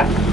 哎。